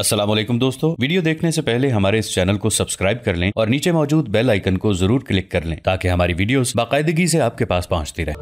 असलम दोस्तों। वीडियो देखने से पहले हमारे इस चैनल को सब्सक्राइब कर लें और नीचे मौजूद बेल आइकन को ज़रूर क्लिक कर लें ताकि हमारी वीडियोस बाकायदगी से आपके पास पहुँचती रहे।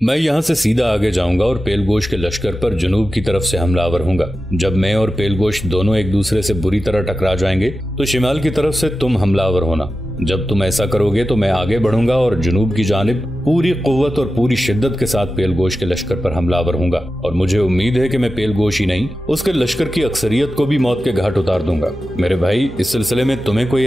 मैं यहाँ से सीधा आगे जाऊँगा और पेलगोश के लश्कर पर जुनूब की तरफ़ से हमलावर हूँगा जब मैं और पेलगोश दोनों एक दूसरे से बुरी तरह टकरा जाएँगे तो शिमाल की तरफ़ से तुम हमलावर होना। जब तुम ऐसा करोगे तो मैं आगे बढ़ूँगा और जुनूब की जानब पूरी कुत और पूरी शिद्दत के साथ पेलगोश के लश्कर पर हमलावर हूँगा और मुझे उम्मीद है कि मैं पेलगोश ही नहीं, उसके लश्कर की अक्सरियत को भी मौत के घाट उतार दूँगा। मेरे भाई, इस सिलसिले में तुम्हें कोई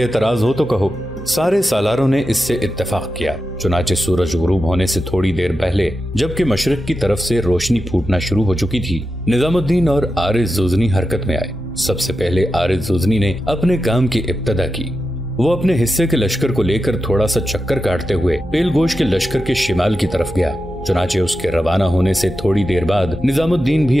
एतराज़ हो तो कहो। सारे सालारों ने इससे इत्तेफाक किया। चुनाचे सूरज गुरूब होने से थोड़ी देर पहले, जबकि मशरक की तरफ़ से रोशनी फूटना शुरू हो चुकी थी, निजामुद्दीन और आरिज जुजनी हरकत में आए। सबसे पहले आरिज जुजनी ने अपने काम की इब्तदा की। वो अपने हिस्से के लश्कर को लेकर थोड़ा सा चक्कर काटते हुए पेलगोश के लश्कर के शिमाल की तरफ़ गया। चुनाचे उसके रवाना होने से थोड़ी देर बाद निजामुद्दीन भी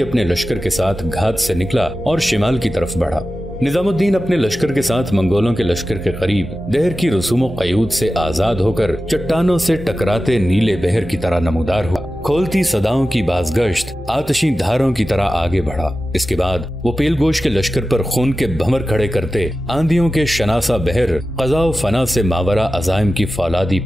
अपने लश्कर के साथ घात से निकला और शिमाल की तरफ़ बढ़ा। निजामुद्दीन अपने लश्कर के साथ मंगोलों के लश्कर के करीब दहर की रसूम कयूद से आज़ाद होकर चट्टानों से टकराते नीले बहर की तरह नमूदार हुआ। खोलती सदाओं की बाजगश्त आतशी धारों की तरह आगे बढ़ा। इसके बाद वो पेलगोश के लश्कर पर खून के भमर खड़े करते आंधियों के शनासा बहर कजाव फना से मावरा अजायम की फौलादी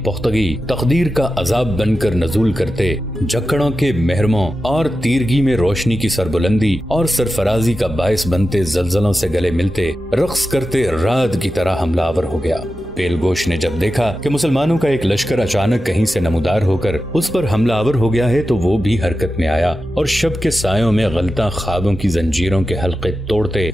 पुख्तगी, तकदीर का अजाब बनकर नजूल करते जकड़ों के महरमों और तीरगी में रोशनी की सरबुलंदी और सरफराजी का बायस बनते जलजलों से गले मिलते रक्स करते रात की तरह हमलावर हो गया। पेलगोश ने जब देखा कि मुसलमानों का एक लश्कर अचानक कहीं से नमदार होकर उस पर हमलावर हो गया है तो वो भी हरकत में आया और शब के सायों में गलता ख्वाबों की जंजीरों के हल्के तोड़ते,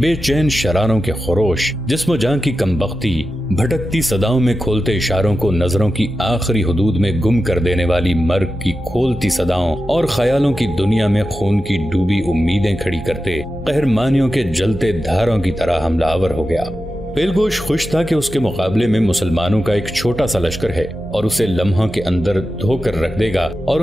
बेचैन शरारों के खरोश, जिसमो जान की कम भटकती सदाओं में खोलते इशारों को नज़रों की आखिरी हदूद में गुम कर देने वाली मर्ग की खोलती सदाओं और ख्यालों की दुनिया में खून की डूबी उम्मीदें खड़ी करते, कहरमानियों के जलते धारों की तरह हमलावर हो गया। पेलगोश खुश था कि उसके मुकाबले में मुसलमानों का एक छोटा सा लश्कर है और उसे लम्हा के अंदर धोकर रख देगा और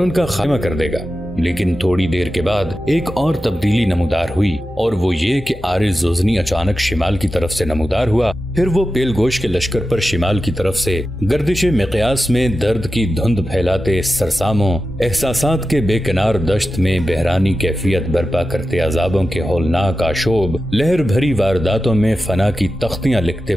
उनका खात्मा कर देगा। लेकिन थोड़ी देर के बाद एक और तब्दीली नमूदार हुई और वो ये कि आरिज जोजनी अचानक शिमाल की तरफ़ से नमूदार हुआ फिर वो पेलगोश के लश्कर पर शिमाल की तरफ़ से गर्दिश मिकयास में दर्द की धुंध फैलाते सरसामों एहसास के बेकिनार दश्त में बहरानी कैफियत बर्पा करते अजाबों के होलनाक आशोब, लहर भरी वारदातों में फना की तख्तियाँ लिखते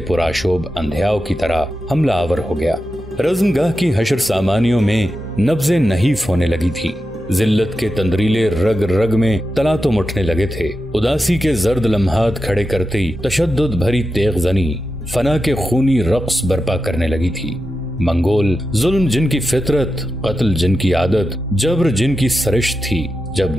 पुराशोब अंधियाओं की तरह हमला आवर हो गया। रजमगाह की हशर सामानियों में नब्जे नहीफ होने लगी थी। जिल्लत के तंदरीले रग रग में तला तो मुठने लगे थे। उदासी के जर्द लम्हात खड़े करते तशद भरी तेग जनी फना के खूनी रक्स बर्पा करने लगी थी। मंगोल, जुल्म जिनकी फितरत, कत्ल जिनकी आदत, जबर जिनकी सरिश थी। जब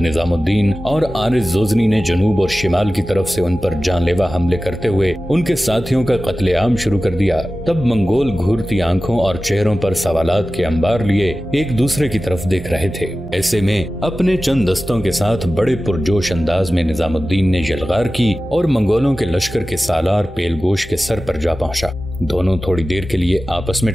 निजामुद्दीन और आरिज जोजनी ने जनूब और शिमाल की तरफ़ से उन पर जानलेवा हमले करते हुए उनके साथियों का कत्लेआम शुरू कर दिया, तब मंगोल घूरती आँखों और चेहरों पर सवालात के अंबार लिए एक दूसरे की तरफ़ देख रहे थे। ऐसे में अपने चंद दस्तों के साथ बड़े पुरजोश अंदाज में निजामुद्दीन ने यलगार की और मंगोलों के लश्कर के सालार पेलगोश के सर पर जा पहुँचा। दोनों थोड़ी देर के लिए आपस में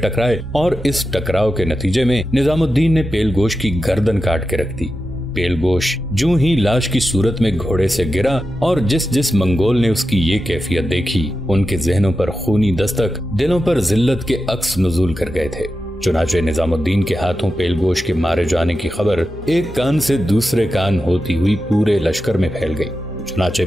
टकराए और इस टकराव के नतीजे में निजामुद्दीन ने पेलगोश की गर्दन काट के रख दी। पेलगोश जू ही लाश की सूरत में घोड़े से गिरा और जिस जिस मंगोल ने उसकी ये कैफियत देखी, उनके जहनों पर खूनी दस्तक, दिलों पर जिल्लत के अक्स नजूल कर गए थे। चुनाचे निजामुद्दीन के हाथों पेलगोश के मारे जाने की खबर एक कान से दूसरे कान होती हुई पूरे लश्कर में फैल गई। चुनाचे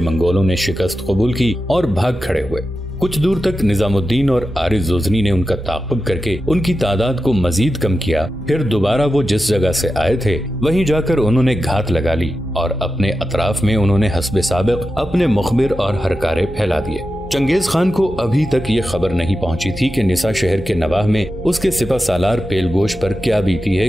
मंगोलों ने शिकस्त कबूल की और भाग खड़े हुए। कुछ दूर तक निजामुद्दीन और आरिज जोजनी ने उनका ताकब करके उनकी तादाद को मजीद कम किया। फिर दोबारा वो जिस जगह से आए थे, वहीं जाकर उन्होंने घात लगा ली और अपने अतराफ में उन्होंने हसब सबक अपने मुखबिर और हरकारे फैला दिए। चंगेज खान को अभी तक ये खबर नहीं पहुँची थी कि निसा शहर के नवाह में उसके सिपा सालार पेलगोश पर क्या बीती है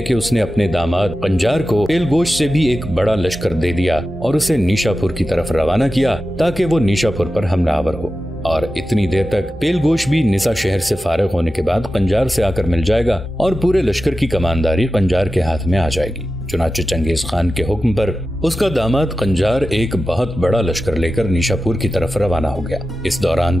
कि उसने अपने दामाद पंजार को पेलगोश से भी एक बड़ा लश्कर दे दिया और उसे निशापुर की तरफ़ रवाना किया ताकि वो निशापुर पर हमलावर हो। और इतनी देर तक पेलगोश भी निसा शहर से फारग होने के बाद पंजार से आकर मिल जाएगा और पूरे लश्कर की कमानदारी पंजार के हाथ में आ जाएगी। चुनाचे चंगेज खान के हुक्म पर उसका दामाद कंजार एक बहुत बड़ा लश्कर लेकर निशापुर की तरफ़ रवाना हो गया। इस दौरान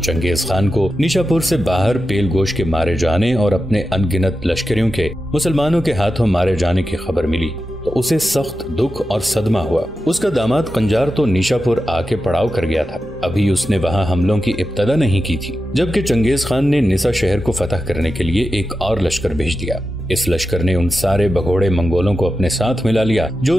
चंगेज खान को निशापुर से बाहर पेल गोश के मारे जाने और अपने अनगिनत लश्करियों के मुसलमानों के हाथों मारे जाने की खबर मिली। तो उसे सख्त दुख और सदमा हुआ। उसका दामाद कंजार तो निशापुर आके पड़ाव कर गया था। अभी उसने वहाँ हमलों की इब्तदा नहीं की थी, जबकि चंगेज खान ने निसा शहर को फतह करने के लिए एक और लश्कर भेज दिया। इस लश्कर ने उन सारे भगोड़े मंगोलों को अपने साथ मिला लिया, जो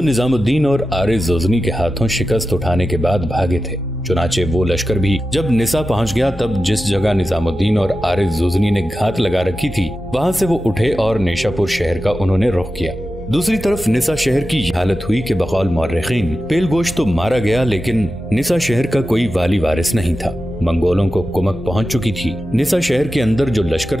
निजामुद्दीन और आरिज जोजनी के हाथों शिकस्त उठाने के बाद भागे थे। चुनाचे वो लश्कर भी, जब निसा पहुँच गया, तब जिस जगह निजामुद्दीन और आरिफ जुजनी ने घात लगा रखी थी, वहाँ से वो उठे और नेशापुर शहर का उन्होंने रुख किया। दूसरी तरफ़ निसा शहर की हालत हुई के बकौल मौरखीन पेल गोश तो मारा गया, लेकिन निसा शहर का कोई वाली वारिस नहीं था। मंगोलों को कुमक पहुँच चुकी थी। निसा शहर के अंदर जो लश्कर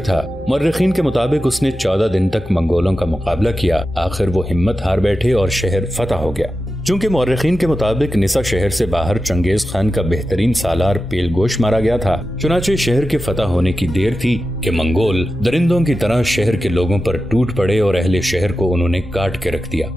था, मर्रखीन के मुताबिक उसने चौदह दिन तक मंगोलों का मुकाबला किया। आखिर वो हिम्मत हार बैठे और शहर फतह हो गया। चूँकि मौरखीन के मुताबिक निसा शहर से बाहर चंगेज खान का बेहतरीन सालार पेलगोश मारा गया था। चुनाचे शहर के फतह होने की देर थी कि मंगोल दरिंदों की तरह शहर के लोगों पर टूट पड़े और अहले शहर को उन्होंने काट के रख दिया।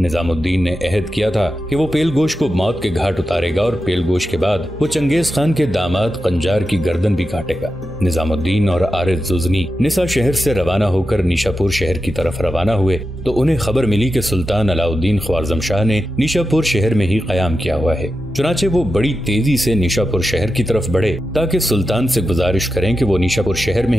निजामुद्दीन ने अहद किया था कि वो पेलगोश को मौत के घाट उतारेगा और पेलगोश के बाद वो चंगेज खान के दामाद कंजार की गर्दन भी काटेगा। निजामुद्दीन और आरिफ जुजनी निसा शहर से रवाना होकर निशापुर शहर की तरफ़ रवाना हुए तो उन्हें खबर मिली कि सुल्तान अलाउद्दीन ख्वारजम शाह ने निशापुर शहर में ही कयाम किया हुआ है। चुनाचे वो बड़ी तेज़ी से निशापुर शहर की तरफ़ बढ़े, ताकि सुल्तान से गुजारिश करें कि वो निशापुर शहर में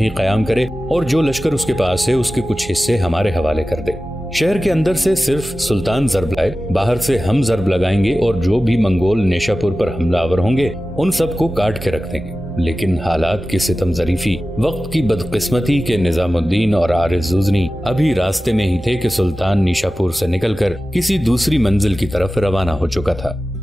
ही कयाम करे और जो लश्कर उसके पास है, उसके कुछ हिस्से हमारे हवाले कर दे। शहर के अंदर से सिर्फ़ सुल्तान जरब लाए, बाहर से हम जरब लगाएँगे और जो भी मंगोल नेशापुर पर हमलावर होंगे, उन सबको काट के रख देंगे। लेकिन हालात की सितम जरीफी, वक्त की बदकिस्मती के निजामुद्दीन और आरिफ जुजनी अभी रास्ते में ही थे कि सुल्तान निशापुर से निकलकर किसी दूसरी मंजिल की तरफ़ रवाना हो चुका था।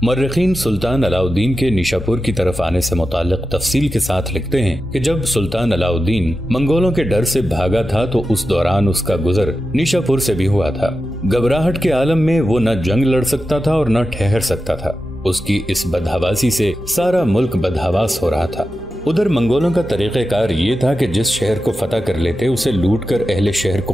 मर्रखीन सुल्तान अलाउद्दीन के निशापुर की तरफ़ आने से मुतालिक तफसील के साथ लिखते हैं कि जब सुल्तान अलाउद्दीन मंगोलों के डर से भागा था तो उस दौरान उसका गुजर निशापुर से भी हुआ था। घबराहट के आलम में वो न जंग लड़ सकता था और न ठहर सकता था। उसकी इस बदहवासी से सारा मुल्क बदहवास हो रहा था। उधर मंगोलों का तरीक़ाकार ये था कि जिस शहर को फतह कर लेते, उसे लूट कर अहले शहर को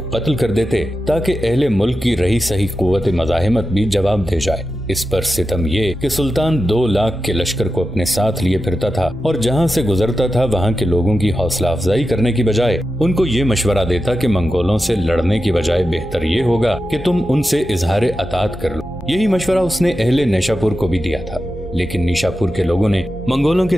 कत्ल कर देते, ताकि अहले मुल्क की रही सही कुत मजाहमत भी जवाब दे जाए। इस पर सितम ये कि सुल्तान दो लाख के लश्कर को अपने साथ लिए फिरता था, और जहाँ से गुजरता था, वहाँ के लोगों की हौसला अफजाई करने की बजाय, उनको ये मशवरा देता कि मंगोलों से लड़ने की बजाय बेहतर ये होगा कि तुम उनसे इजहार अतात कर लो। यही मशवरा उसने अहले नेशापुर को भी दिया था। लेकिन निशापुर के लोगों ने मंगोलों के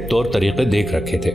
तौर तरीके देख रखे थे।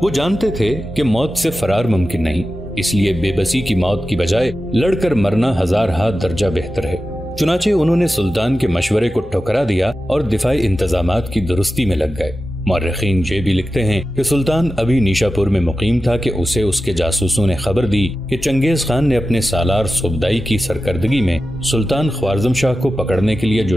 वो जानते थे कि मौत से फरार मुमकिन नहीं, इसलिए बेबसी की मौत की बजाय लड़कर मरना हज़ार हाथ दर्जा बेहतर है। चुनाचे उन्होंने सुल्तान के मशवरे को ठुकरा दिया और दिफाई इंतज़ाम की दुरुस्ती में लग गए। मौरखीन ये भी लिखते हैं कि सुल्तान अभी निशापुर में मुकीम था कि उसे उसके जासूसों ने खबर दी कि चंगेज खान ने अपने सालार सुबदाई की सरकर्दगी में सुल्तान ख्वारजम शाह को पकड़ने के लिए जो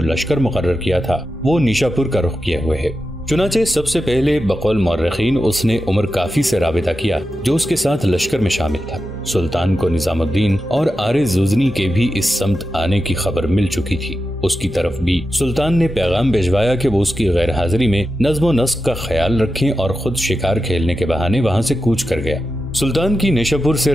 लश्कर मुकर किया था, वो निशापुर का रुख किए हुए है। चुनाचे सबसे पहले बकौल मौरखीन उसने उमर काफ़ी से रबता किया, जो उसके साथ लश्कर में शामिल था। सुल्तान को निजामुद्दीन और आरे जुजनी के भी इस समत आने की खबर मिल चुकी थी। उसकी तरफ़ भी। सुल्तान ने पैगाम भिजवाया कि वो उसकी गैर हाजिरी में नज्म नस्क का ख्याल रखें और खुद शिकार खेलने के बहाने वहाँ से कूच कर गया। सुल्तान की निशापुर से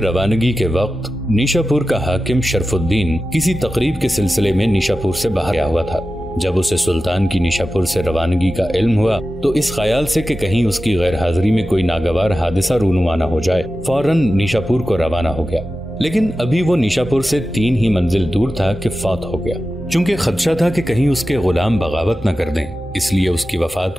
रवानगी के वक्त निशापुर का हाकिम शरफुद्दीन किसी तकरीब के सिलसिले में निशापुर से बाहर आया हुआ था। जब उसे सुल्तान की निशापुर से रवानगी का इल्म हुआ तो इस ख्याल से कि कहीं उसकी गैर हाजिरी में कोई नागवार हादसा रूनुमाना हो जाए, फ़ौरन निशापुर को रवाना हो गया। लेकिन अभी वो निशापुर से तीन ही मंजिल दूर था कि फौत हो गया। चूँकि खदशा था कि कहीं उसके गुलाम बगावत न कर दें, इसलिए उसकी वफात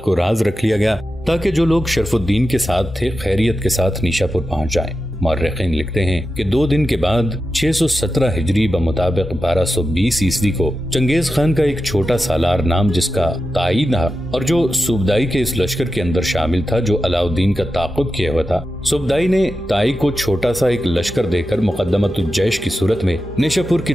को राज रख लिया गया, ताकि जो लोग शरफुद्दीन के साथ थे, खैरियत के साथ निशापुर पहुँच जाए। मौरखीन लिखते हैं कि दो दिन के बाद 617 हिजरी ब मुताबिक 1220 ईस्वी को चंगेज खान का एक छोटा सालार नाम, जिसका ताई था और जो सूबदाई के इस लश्कर के अंदर शामिल था, जो अलाउद्दीन का ताकुब किया हुआ था। सूबदाई ने ताई को छोटा सा एक लश्कर देकर मुकदमत जैश की सूरत में निशापुर की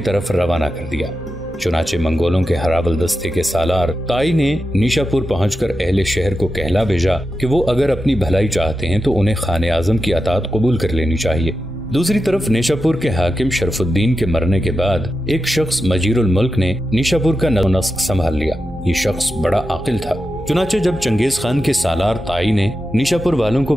तरफ़ रवाना कर दिया। चुनाचे मंगोलों के हरावल दस्ते के सालार ताई ने निशापुर पहुंचकर अहले शहर को कहला भेजा कि वो अगर अपनी भलाई चाहते हैं तो उन्हें खान आज़म की अतात कबूल कर लेनी चाहिए। दूसरी तरफ़ निशापुर के हाकिम शरफुद्दीन के मरने के बाद एक शख्स मजीरुल मुल्क ने निशापुर का नस्क संभाल लिया। ये शख्स बड़ा आकिल था। चुनाचे जब चंगेज खान के सालार ताई ने निशापुर वालों को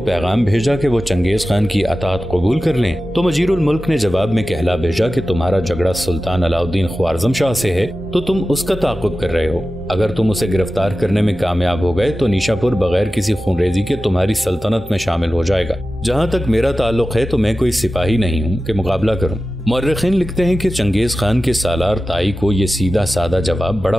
पैगाम भेजा कि वो चंगेज खान की अतात कबूल कर लें तो मजीरुल मुल्क ने जवाब में कहला भेजा कि तुम्हारा झगड़ा सुल्तान अलाउद्दीन ख्वारजम शाह से है तो तुम उसका ताकुब कर रहे हो। अगर तुम उसे गिरफ़्तार करने में कामयाब हो गए तो निशापुर बगैर किसी खूनरेजी के तुम्हारी सल्तनत में शामिल हो जाएगा। जहाँ तक मेरा ताल्लुक है तो मैं कोई सिपाही नहीं हूँ कि मुकाबला करूँ। मर्रखीन लिखते हैं कि चंगेज खान के सालार ताई को ये सीधा सादा जवाब बड़ा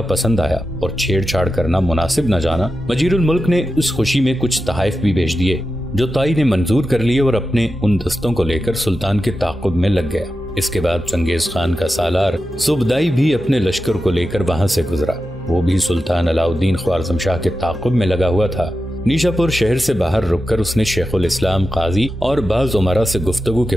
पसंद आया और छेड़छाड़ करना मुनासिब न जाना वजीरुल मुल्क ने उस खुशी में कुछ तहफ भी भेज दिए, जो ताई ने मंजूर कर लिए और अपने उन दस्तों को लेकर सुल्तान के ताकुब में लग गया। इसके बाद चंगेज खान का सालार सुबदाई भी अपने लश्कर को लेकर वहाँ से गुजरा। वो भी सुल्तान अलाउद्दीन ख्वारजम शाह के ताकुब में लगा हुआ था। निशापुर शहर से बाहर रुककर उसने शेखुल इस्लाम, काजी और बाज उमरा से गुफ्तगु के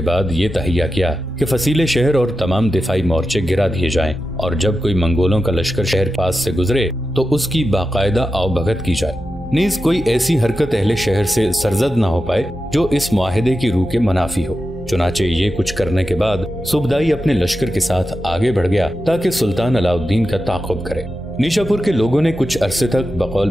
बाद ये तहिया किया कि फसीले शहर और तमाम दिफाई मोर्चे गिरा दिए जाएँ और जब कोई मंगोलों का लश्कर शहर पास से गुजरे तो उसकी बाकायदा आवभगत की जाए। नीज कोई ऐसी हरकत अहले शहर से सरजद न हो पाए, जो इस माहदे की रूह के मुनाफी हो। चुनाचे ये कुछ करने के बाद सुबदाई अपने लश्कर के साथ आगे बढ़ गया ताकि सुल्तान अलाउद्दीन का ताकुब करे। निशापुर के लोगों ने कुछ अरसे तक बकौल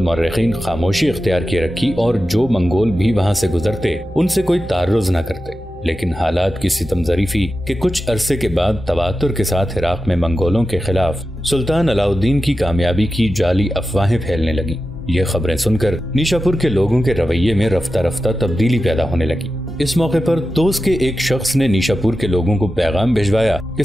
मर्रखीन खामोशी इख्तियार किए रखी और जो मंगोल भी वहाँ से गुजरते, उनसे कोई तारुज न करते। लेकिन हालात की सितम जरीफी के कुछ अरसे के बाद तवातुर के साथ इराक में मंगोलों के खिलाफ सुल्तान अलाउद्दीन की कामयाबी की जाली अफवाहें फैलने लगी। ये खबरें सुनकर निशापुर के लोगों के रवैये में रफ्ता रफ्ता तब्दीली पैदा होने लगी। इस मौके पर तोस के एक शख्स ने निशापुर के लोगों को पैगाम भिजवाया कि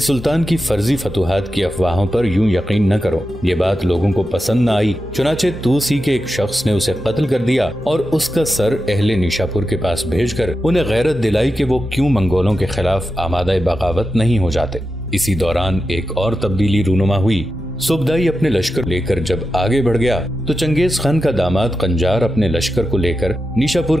सुल्तान की फर्जी फतुहात की अफवाहों पर यूँ यकीन न करो। ये बात लोगों को पसंद न आई, चुनाचे तोसी के एक शख्स ने उसे कत्ल कर दिया और उसका सर अहले निशापुर के पास भेजकर उन्हें गैरत दिलाई कि वो क्यों मंगोलों के खिलाफ आमादा बगावत नहीं हो जाते। इसी दौरान एक और तब्दीली रूनुमा हुई। सुबदाई अपने लश्कर लेकर जब आगे बढ़ गया तो चंगेज खान का दामाद कंजार अपने लश्कर को लेकर निशापुर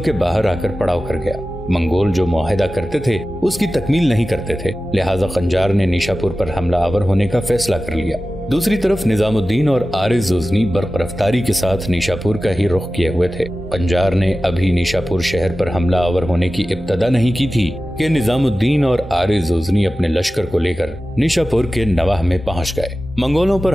के बाहर आकर पड़ाव कर गया। मंगोल जो माहिदा करते थे, उसकी तकमील नहीं करते थे। लिहाजा खंजार ने निशापुर पर हमला आवर होने का फैसला कर लिया। दूसरी तरफ़ निजामुद्दीन और आरिज उजनी बर्क रफ्तारी के साथ निशापुर का ही रुख किए हुए थे। कंजार ने अभी निशापुर शहर पर हमला आवर होने की इब्तदा नहीं की थी कि निजामुद्दीन और आरिज जुजनी अपने लश्कर को लेकर निशापुर के नवाह में पहुँच गए। मंगोलों पर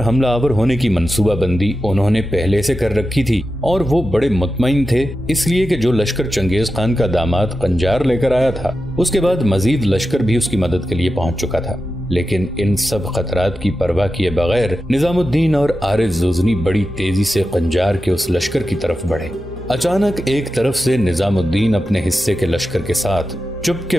हमला आवर होने की मंसूबाबंदी उन्होंने पहले से कर रखी थी और वो बड़े मुतमिन थे, इसलिए कि जो लश्कर चंगेज खान का दामाद कंजार लेकर आया था, उसके बाद मजीद लश्कर भी उसकी मदद के लिए पहुँच चुका था। लेकिन इन सब खतरात की परवाह किए बगैर निजामुद्दीन और आरिज जुजनी बड़ी तेज़ी से कंजार के उस लश्कर की तरफ़ बढ़े। अचानक एक तरफ़ से निजामुद्दीन अपने हिस्से के लश्कर के साथ चुप के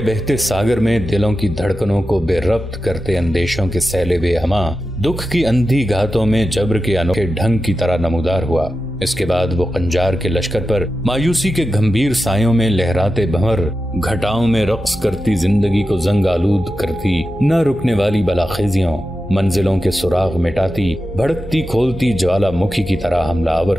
बहते सागर में दिलों की धड़कनों को बेरब्त करते अंदेशों के सैले बेहमा दुख की अंधी घातों में जबर के अनोखे ढंग की तरह नमूदार हुआ। इसके बाद वो कंजार के लश्कर पर मायूसी के गंभीर सायों में लहराते भंवर, घटाओं में रक्स करती ज़िंदगी को जंग आलूद करती, न रुकने वाली बलाखेजियों, मंजिलों के सुराग मिटाती, भड़कती खोलती ज्वालामुखी की तरह हमलावर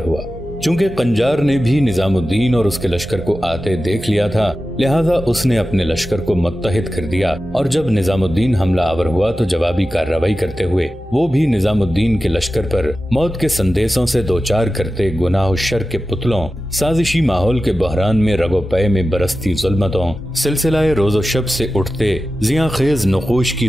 हुआ। चूँकि कंजार ने भी निजामुद्दीन और उसके लश्कर को आते देख लिया था, लिहाजा उसने अपने लश्कर को मुतहद कर दिया, और जब निजामुद्दीन हमला आवर हुआ तो जवाबी कार्रवाई करते हुए, वो भी निजामुद्दीन के लश्कर पर मौत के संदेशों से दो चार करते गुनाह शर के पुतलों, साजिशी माहौल के बहरान में रगो पे में बरसती जुलमतों, सिलसिलाए रोजो शब से उठते जिया खेज नकोश की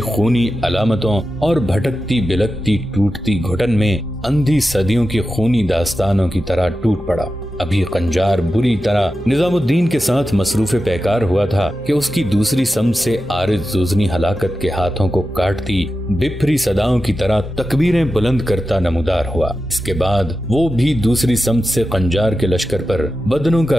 खूनी अलामतों और भटकती बिलकती टूटती घुटन में अंधी सदियों की खूनी दास्तानों की तरह टूट पड़ा। अभी कंजार बुरी तरह निजामुद्दीन के साथ मसरूफ पैकार हुआ था कि उसकी दूसरी सम से आरिज जुजनी हलाकत के हाथों को काटती, बिफरी सदाओं की तरह तकबीरें बुलंद करता नमूदार हुआ। इसके बाद वो भी दूसरी सम से कंजार के लश्कर पर बदनों का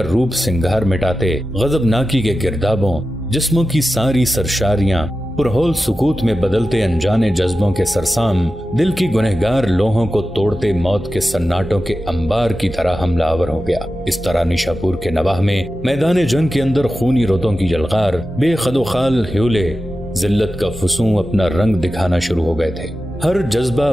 रूप सिंगार मिटाते, गजबनाकी के गिरदाबों, जिस्मों की सारी सरशारियाँ पुरहोल सुकूत में बदलते अनजाने जज्बों के सरसाम, दिल की गुनहगार लोहों को तोड़ते मौत के सन्नाटों के अंबार की तरह हमलावर हो गया। इस तरह निशापुर के नवाह में, मैदान जंग के अंदर खूनी रोतों की जलगार, बेखदोखाल ह्यूले, जिल्लत का फसूं अपना रंग दिखाना शुरू हो गए थे। हर जज्बा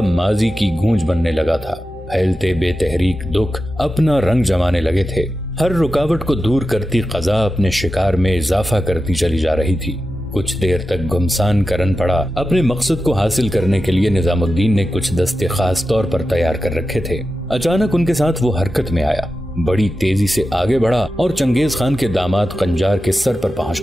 माजी की गूंज बनने लगा था। फैलते बेतहरीक दुख अपना रंग जमाने लगे थे। हर रुकावट को दूर करती कजा अपने शिकार में इजाफा करती चली जा रही थी। कुछ देर तक घुमसान करन पड़ा। अपने मकसद को हासिल करने के लिए निजामुद्दीन ने कुछ दस्ते खास तौर पर तैयार कर रखे थे। अचानक उनके साथ वो हरकत में आया। बड़ी तेज़ी से आगे बढ़ा और चंगेज खान के दामाद कंजार के सर पर पहुँच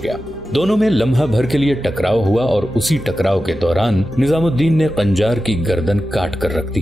गया। दोनों में लम्हा भर के लिए टकराव हुआ और उसी टकराव के दौरान निजामुद्दीन ने कंजार की गर्दन काट कर रख दी।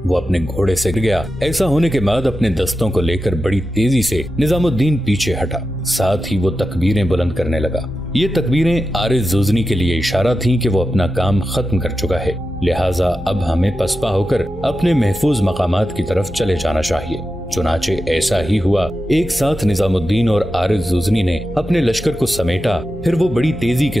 वो अपने घोड़े से गिर गया। ऐसा होने के बाद अपने दस्तों को लेकर बड़ी तेज़ी से निजामुद्दीन पीछे हटा। साथ ही वो तकबीरें बुलंद करने लगा। ये तकबीरें आरिज जुजनी के लिए इशारा थीं कि वो अपना काम खत्म कर चुका है। लिहाजा अब हमें पसपा होकर अपने महफूज मकाम की तरफ़ चले जाना चाहिए। चुनाचे ऐसा ही हुआ। एक साथ निजामुद्दीन और आरिज जुजनी ने अपने लश्कर को समेटा, फिर वो बड़ी तेज़ी के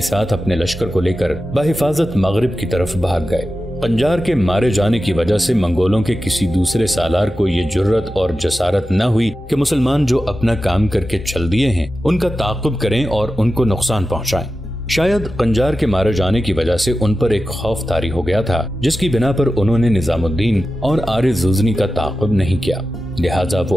साथ अपने लश्कर को लेकर बहिफाजत मगरब की तरफ़ भाग गए। पंजार के मारे जाने की वजह से मंगोलों के किसी दूसरे सालार को ये जुर्रत और जसारत न हुई कि मुसलमान जो अपना काम करके चल दिए हैं, उनका ताकुब करें और उनको नुकसान पहुंचाएँ। शायद पंजार के मारे जाने की वजह से उन पर एक खौफ तारी हो गया था, जिसकी बिना पर उन्होंने निजामुद्दीन और आरिज जुजनी का ताकुब नहीं किया लिहाजा वो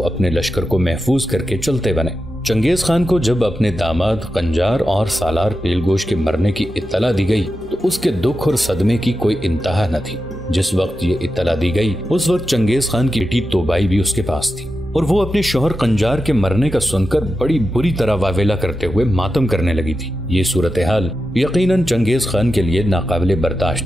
अपने लश्कर को महफूज करके चलते बने चंगेज खान को जब अपने दामाद, कंजार और सालार पेलगोश के मरने की इतला दी गई तो उसके दुख और सदमे की कोई इंतहा न थी। जिस वक्त ये इतला दी गई, उस वक्त चंगेज खान की बेटी तोबाई भी उसके पास थी। और वो अपने शोहर, कंजार के मरने का सुनकर बड़ी बुरी तरह वावेला करते हुए मातम करने लगी थी। ये सूरत हाल यकीनन चंगेज खान के लिए नाकाबिले बर्दाश्त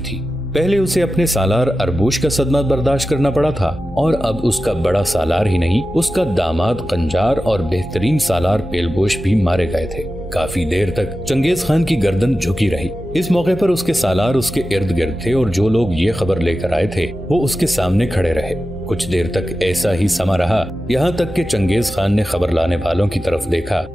थी। पहले उसे अपने सालार अरबूश का सदमा बर्दाश्त करना पड़ा था, और अब उसका बड़ा सालार ही नहीं, उसका दामाद, कंजार और बेहतरीन सालार पेलगोश भी मारे गए थे। काफ़ी देर तक चंगेज खान की गर्दन झुकी रही। इस मौके पर उसके सालार उसके इर्द गिर्द थे, और जो लोग ये खबर लेकर आए थे, वो उसके सामने खड़े रहे। कुछ देर तक ऐसा ही समा रहा, यहाँ तक कि चंगेज खान ने खबर लाने वालों की तरफ़ देखा,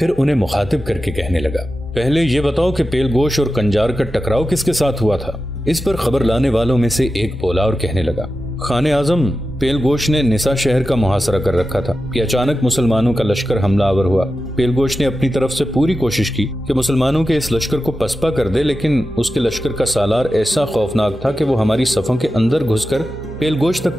फिर उन्हें मुखातिब करके कहने लगा, पहले ये बताओ कि पेलगोश और कंजार का टकराव किसके साथ हुआ था? इस पर खबर लाने वालों में से एक बोला और कहने लगा, खान आज़म, पेलगोश ने निसा शहर का मुहासरा कर रखा था कि अचानक मुसलमानों का लश्कर हमलावर हुआ। पेलगोश ने अपनी तरफ़ से पूरी कोशिश की कि मुसलमानों के इस लश्कर को पसपा कर दे, लेकिन उसके लश्कर का सालार ऐसा खौफनाक था कि वो हमारी सफों के अंदर घुसकर पेलगोश तक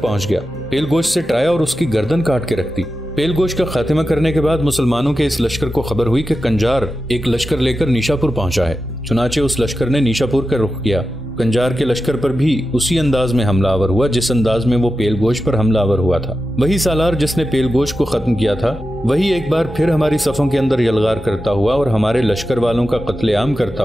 पहुँच गया। पेलगोश से टाया और उसकी गर्दन काट के रख दी पेलगोश का खात्मा करने के बाद मुसलमानों के इस लश्कर को खबर हुई कि कंजार एक लश्कर लेकर निशापुर पहुँचा है, चुनाचे उस लश्कर ने निशापुर का रुख किया। कंजार के लश्कर पर भी उसी अंदाज में हमलावर हुआ जिस अंदाज में वो पेलगोश पर हमलावर हुआ था। वही सालार जिसने पेलगोश को खत्म किया था, वही एक बार फिर हमारी सफों के अंदर यलगार करता हुआ और हमारे लश्कर वालों का कत्लेआम करता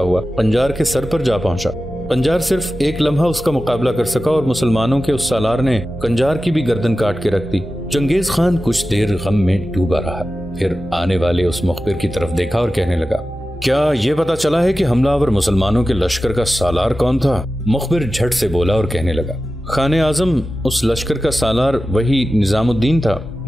हुआ कंजार के सर पर जा पहुँचा। कंजार सिर्फ़ एक लम्हा उसका मुकाबला कर सका और मुसलमानों के उस सालार ने कंजार की भी गर्दन काट के रख दी। चंगेज खान कुछ देर गम में डूबा रहा, फिर आने वाले उस मुखबिर की तरफ़ देखा और कहने लगा क्या ये पता चला है कि हमलावर मुसलमानों के लश्कर का सालार कौन था? मुखबिर झट से बोला और कहने लगा, खान आज़म, उस लश्कर का सालार वही निजामुद्दीन था।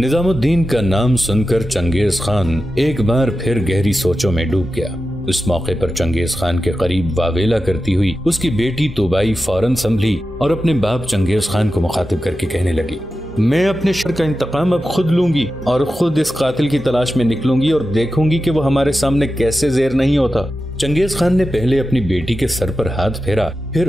निजामुद्दीन का नाम सुनकर चंगेज खान एक बार फिर गहरी सोचों में डूब गया। इस मौके पर चंगेज खान के करीब वावेला करती हुई उसकी बेटी तोबाई फ़ौरन संभली और अपने बाप चंगेज खान को मुखातिब करके कहने लगी। मैं अपने शर का इंतकाम अब खुद लूँगी और खुद इस कातिल की तलाश में निकलूँगी और देखूँगी कि वो हमारे सामने कैसे जेर नहीं होता। चंगेज खान ने पहले अपनी बेटी के सर पर हाथ फेरा, फिर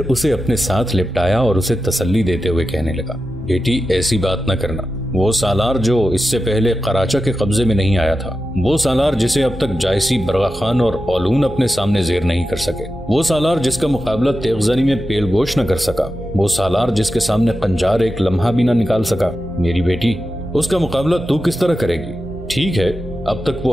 उसे अपने साथ लिपटाया और उसे तसल्ली देते हुए कहने लगा। बेटी, ऐसी बात न करना। वो सालार जो इससे पहले कराचा के कब्जे में नहीं आया था, वो सालार जिसे अब तक जायसी, बरगा खान और ओलून अपने सामने जेर नहीं कर सके। वो सालार जिसका मुकाबला तेगजनी में पेल गोश न कर सका, वो सालार जिसके सामने कंजार एक लम्हा भी न निकाल सका। मेरी बेटी, उसका मुकाबला तू किस तरह करेगी? ठीक है, अब तक वो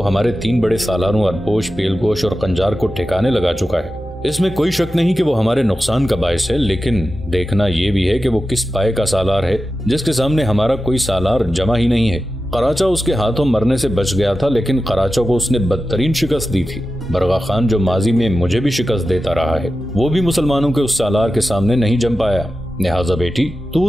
हमारे तीन बड़े सालारों अरबोश, पेलगोश और कंजार को ठिकाने लगा चुका है। इसमें कोई शक नहीं कि वो हमारे नुकसान का बायस है, लेकिन देखना यह भी है कि वो किस पाए का सालार है, जिसके सामने हमारा कोई सालार जमा ही नहीं है। कराचा उसके हाथों मरने से बच गया था, लेकिन कराचा को उसने बदतरीन शिकस्त दी थी। बरगा खान जो माजी में मुझे भी शिकस्त देता रहा है, वो भी मुसलमानों के उस सालार के सामने नहीं जम पाया। लिहाजा बेटी, तू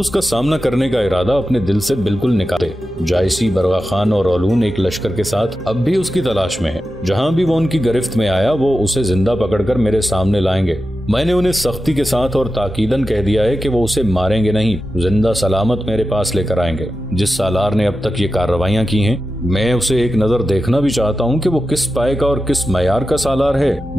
उसका सामना करने का इरादा अपने दिल से बिल्कुल निकाल दे। जायसी, बरवा खान और ओलून एक लश्कर के साथ अब भी उसकी तलाश में है। जहाँ भी वो उनकी गिरफ्त में आया, वो उसे ज़िंदा पकड़कर मेरे सामने लाएँगे। मैंने उन्हें सख्ती के साथ और ताकीदन कह दिया है कि वो उसे मारेंगे नहीं, ज़िंदा सलामत मेरे पास लेकर आएँगे। जिस सालार ने अब तक ये कार्रवाइयाँ की हैं, मैं उसे एक नज़र देखना भी चाहता हूँ कि वो किस पाए का और किस मैार का सालार है,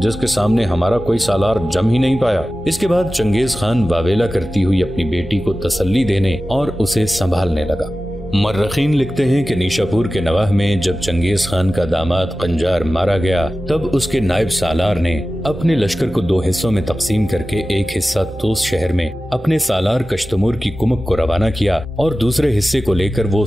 जिसके सामने हमारा कोई सालार जम ही नहीं पाया। इसके बाद चंगेज खान वावेला करती हुई अपनी बेटी को तसल्ली देने और उसे संभालने लगा। मर्रखीन लिखते हैं कि निशापुर के नवाह में जब चंगेज खान का दामाद कंजार मारा गया, तब उसके नायब सालार ने अपने लश्कर को दो हिस्सों में तकसीम करके एक हिस्सा तोस शहर में अपने सालार कश्तमूर की कुमक को रवाना किया और दूसरे हिस्से को लेकर वो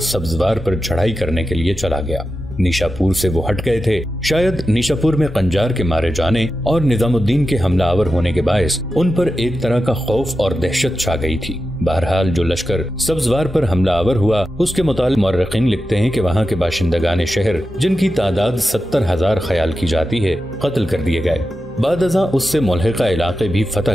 सब्जवार पर चढ़ाई करने के लिए चला गया। निशापुर से वो हट गए थे। शायद निशापुर में कंजार के मारे जाने और निजामुद्दीन के हमलावर होने के बायस उन पर एक तरह का खौफ और दहशत छा गई थी। बहरहाल जो लश्कर सब्जवार पर हमलावर हुआ, उसके मुताल मर्रकिन लिखते हैं कि वहाँ के बाशिंदगान शहर, जिनकी तादाद सत्तर हज़ार ख्याल की जाती है, कत्ल कर दिए गए। बाद उससे मुलहका इलाके भी फतह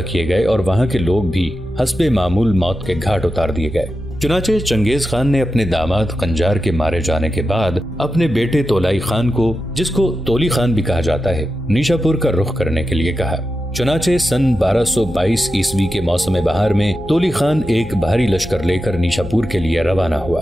किए गए और वहाँ के लोग भी हसबे मामूल मौत के घाट उतार दिए गए। चुनाचे चंगेज खान ने अपने दामाद कंजार के मारे जाने के बाद अपने बेटे तोलाई खान को, जिसको तोली खान भी कहा जाता है, निशापुर का रुख करने के लिए कहा। चुनाचे सन 1222 ईस्वी के मौसम बहार में तोली खान एक भारी लश्कर लेकर निशापुर के लिए रवाना हुआ।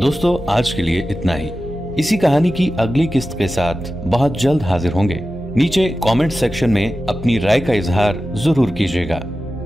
दोस्तों, आज के लिए इतना ही। इसी कहानी की अगली किस्त के साथ बहुत जल्द हाजिर होंगे। नीचे कमेंट सेक्शन में अपनी राय का इजहार ज़रूर कीजिएगा।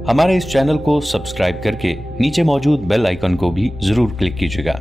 हमारे इस चैनल को सब्सक्राइब करके नीचे मौजूद बेल आइकन को भी ज़रूर क्लिक कीजिएगा।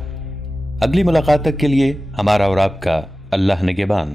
अगली मुलाकात तक के लिए हमारा और आपका अल्लाह निगेबान